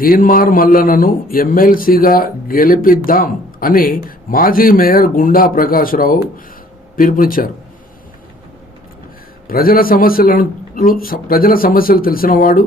తీన్మార్ మల్లనను ఎమ్మెల్సీగా గెలిపిద్దాం అని మాజీ మేయర్ గుండా ప్రకాశ్రావు పిలుపునిచ్చారు. ప్రజల సమస్యలను ప్రజల సమస్యలు తెలిసినవాడు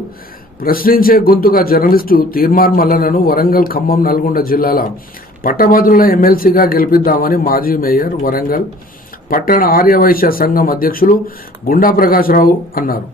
ప్రశ్నించే గొంతుగా జర్నలిస్టు తీర్మార్ మల్లనను వరంగల్ ఖమ్మం నల్గొండ జిల్లాల పట్టభద్రుల ఎమ్మెల్సీగా గెలిపిద్దామని మాజీ మేయర్ వరంగల్ పట్టణ ఆర్యవైశ్య సంఘం అధ్యక్షులు గుండా ప్రకాశ్రావు అన్నారు.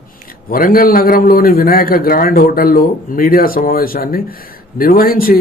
వరంగల్ నగరంలోని వినాయక గ్రాండ్ హోటల్లో మీడియా సమావేశాన్ని నిర్వహించి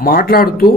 మాట్లాడుతూ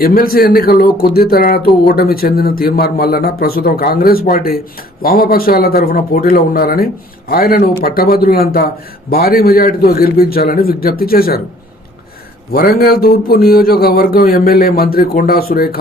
ఎమ్మెల్సీ ఎన్నికల్లో కొద్ది తేడాతో ఓటమి చెందిన తీర్మార్ మల్లన్న ప్రస్తుతం కాంగ్రెస్ పార్టీ వామపక్షాల తరఫున పోటీలో ఉన్నారని ఆయనను పట్టభద్రులంతా భారీ మెజార్టీతో గెలిపించాలని విజ్ఞప్తి చేశారు. వరంగల్ తూర్పు నియోజకవర్గం ఎమ్మెల్యే మంత్రి కొండా సురేఖ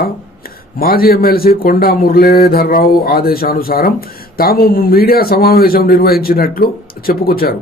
మాజీ ఎమ్మెల్సీ కొండా మురళీధర్రావు ఆదేశానుసారం తాము మీడియా సమావేశం నిర్వహించినట్లు చెప్పుకొచ్చారు.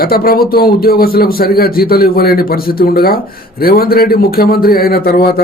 గత ప్రభుత్వం ఉద్యోగస్తులకు సరిగా జీతాలు ఇవ్వలేని పరిస్థితి ఉండగా రేవంత్ రెడ్డి ముఖ్యమంత్రి అయిన తర్వాత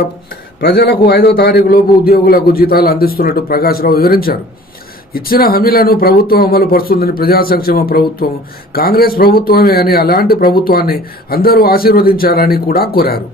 ప్రజలకు ఐదో తారీఖు లోపు ఉద్యోగులకు జీతాలు అందిస్తున్నట్టు ప్రకాశ్రావు వివరించారు. ఇచ్చిన హామీలను ప్రభుత్వం అమలు పరుస్తుందని ప్రజా సంక్షేమ ప్రభుత్వం కాంగ్రెస్ ప్రభుత్వమే అని అలాంటి ప్రభుత్వాన్ని అందరూ ఆశీర్వదించారని కూడా కోరారు.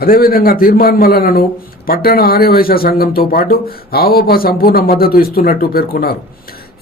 అదేవిధంగా తీర్మాన్ మల్లనను పట్టణ ఆర్యవైశ్య సంఘంతో పాటు ఆవోపా సంపూర్ణ మద్దతు ఇస్తున్నట్టు పేర్కొన్నారు.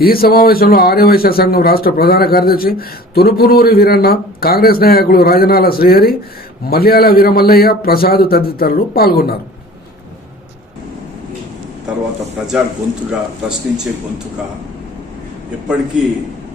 ఈ సమావేశంలో ఆర్యవైశ్య సంఘం రాష్ట్ర ప్రధాన కార్యదర్శి తునుపునూరి వీరన్న కాంగ్రెస్ నాయకులు రాజనాల శ్రీహరి మలయాళ వీరమల్లయ్య ప్రసాద్ తదితరులు పాల్గొన్నారు. తర్వాత ప్రజా గొంతుగా ప్రశ్నించే గొంతుగా ఎప్పటికీ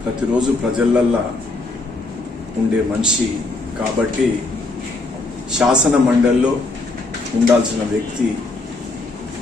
ప్రతిరోజు ప్రజలల్లా ఉండే మనిషి కాబట్టి శాసన మండలిలో ఉండాల్సిన వ్యక్తి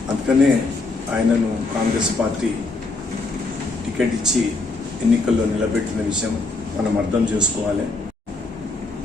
అందుకనే ఆయనను కాంగ్రెస్ పార్టీ టికెట్ ఇచ్చి ఎన్నికల్లో నిలబెట్టిన విషయం మనం అర్థం చేసుకోవాలి.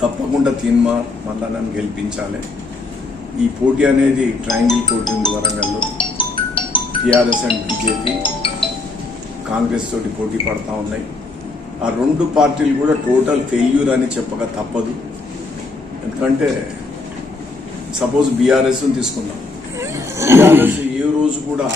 తప్పకుండా తీన్మార్ మళ్ళా గెలిపించాలి. ఈ పోటీ అనేది ట్రయాంగిల్ పోటీ ఉంది వరంగల్లో. టీఆర్ఎస్ అండ్ బీజేపీ కాంగ్రెస్ తోటి పోటీ పడతా ఉన్నాయి. ఆ రెండు పార్టీలు కూడా టోటల్ ఫెయిల్యూర్ అని చెప్పక తప్పదు. ఎందుకంటే సపోజ్ బీఆర్ఎస్ తీసుకుందాం. బీఆర్ఎస్ ఏ రోజు కూడా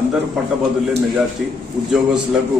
అందరు పట్టభద్రులే మెజార్టీ. ఉద్యోగస్తులకు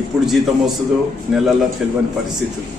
ఎప్పుడు జీతం వస్తుందో నెలల్లో తెలియని పరిస్థితులు.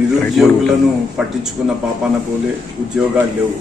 నిరుద్యోగులను పట్టించుకున్న పాపాన పోలే ఉద్యోగాలు లేవు.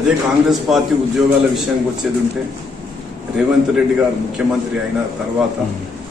అదే కాంగ్రెస్ పార్టీ ఉద్యోగాల విషయానికి వచ్చేది ఉంటే రేవంత్ రెడ్డి గారు ముఖ్యమంత్రి అయిన తర్వాత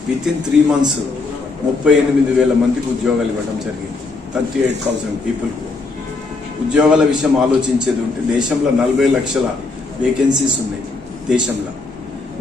విత్ ఇన్ త్రీ మంత్స్ ముప్పై ఎనిమిది వేల మందికి ఉద్యోగాలు ఇవ్వడం జరిగింది. థర్టీ ఎయిట్ థౌసండ్ పీపుల్కు ఉద్యోగాల విషయం ఆలోచించేది ఉంటే దేశంలో నలభై లక్షల వేకెన్సీస్ ఉన్నాయి దేశంలో.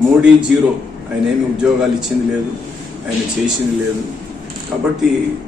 మోడీ జీరో. ఆయన ఏమి ఉద్యోగాలు ఇచ్చింది లేదు. ఆయన చేసింది లేదు. కాబట్టి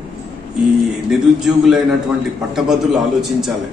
ఈ నిరుద్యోగులైనటువంటి పట్టభద్రులు ఆలోచించాలి.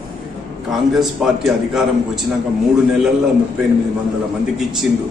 కాంగ్రెస్ పార్టీ అధికారంకి వచ్చినాక మూడు నెలల్లో ముప్పై ఎనిమిది వందల మందికి ఇచ్చిండు.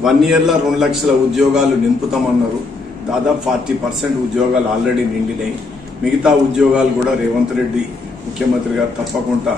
వన్ ఇయర్లో రెండు లక్షల ఉద్యోగాలు నింపుతామన్నారు. దాదాపు ఫార్టీ పర్సెంట్ ఉద్యోగాలు ఆల్రెడీ నిండినాయి. మిగతా ఉద్యోగాలు కూడా రేవంత్ రెడ్డి ముఖ్యమంత్రి గారు తప్పకుండా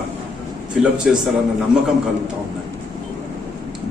ఫిలప్ చేస్తారన్న నమ్మకం కలుగుతా ఉన్నది.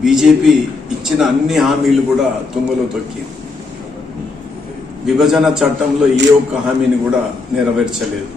బీజేపీ ఇచ్చిన అన్ని హామీలు కూడా తుంగలో తొక్కింది. విభజన చట్టంలో ఏ ఒక్క హామీని కూడా నెరవేర్చలేదు.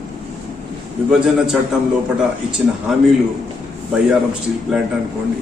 విభజన చట్టం లోపల ఇచ్చిన హామీలు బయ్యారం స్టీల్ ప్లాంట్ అనుకోండి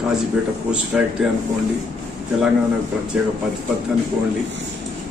కాజీపేట పోస్ట్ ఫ్యాక్టరీ అనుకోండి తెలంగాణకు ప్రత్యేక పత్తి అనుకోండి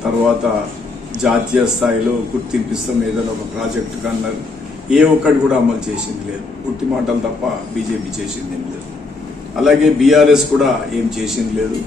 తర్వాత జాతీయ స్థాయిలో గుర్తింపిస్తాం ఏదైనా ఒక ప్రాజెక్టు కన్నారు ఏ ఒక్కటి కూడా అమలు చేసింది లేదు. పుట్టి మాటలు తప్ప బీజేపీ చేసింది ఏం లేదు. అలాగే బీఆర్ఎస్ కూడా ఏం చేసింది లేదు.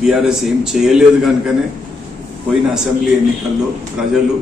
బీఆర్ఎస్ ఏం చేయలేదు కనుకనే పోయిన అసెంబ్లీ ఎన్నికల్లో ప్రజలు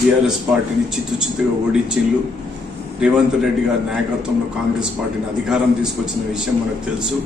బీఆర్ఎస్ పార్టీని చిత్తు చిత్తుగా ఓడించిళ్ళు రేవంత్ రెడ్డి గారి నాయకత్వంలో కాంగ్రెస్ పార్టీని అధికారం తీసుకొచ్చిన విషయం మనకు తెలుసు.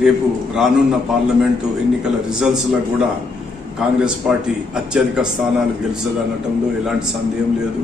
రేపు రానున్న పార్లమెంటు ఎన్నికల రిజల్ట్స్లో కూడా కాంగ్రెస్ పార్టీ అత్యధిక స్థానాలు గెలుస్తుందనటంలో ఎలాంటి సందేహం లేదు.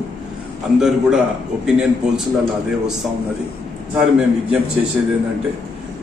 అందరు కూడా ఒపీనియన్ పోల్స్లలో అదే వస్తూ ఉన్నది. సారి మేము విజ్ఞప్తి చేసేది ఏంటంటే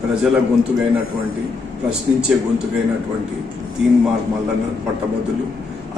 ప్రజల గొంతుకైనటువంటి ప్రశ్నించే గొంతుకైనటువంటి తీన్ మార్ మల్లన పట్టభద్రులు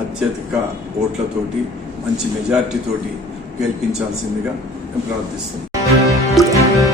అత్యధిక ఓట్లతోటి మంచి మెజార్టీతోటి గెలిపించాల్సిందిగా మేము ప్రార్థిస్తున్నాం